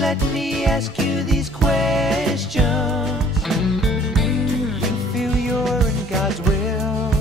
let me ask you these questions. Do you feel you're in God's will?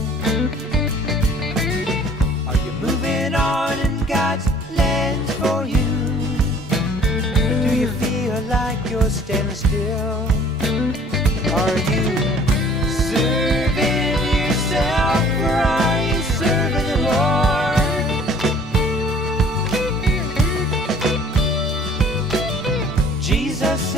Are you moving on in God's plans for you? Or do you feel like you're standing still? Are you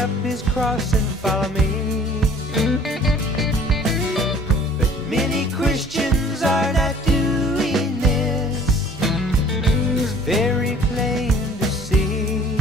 up his cross and follow me. But many Christians are not doing this. It's very plain to see.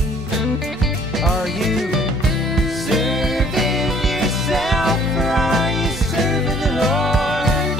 Are you serving yourself or are you serving the Lord?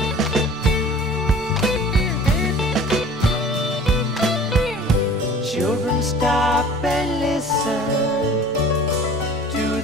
Children, stop and listen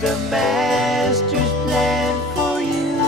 the Master's plan for you.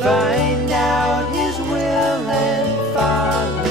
Find out His will and follow.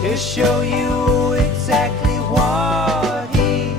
He'll show you exactly what He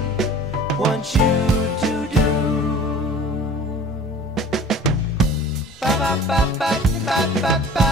wants you to do. Ba ba ba ba ba ba ba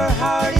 your heart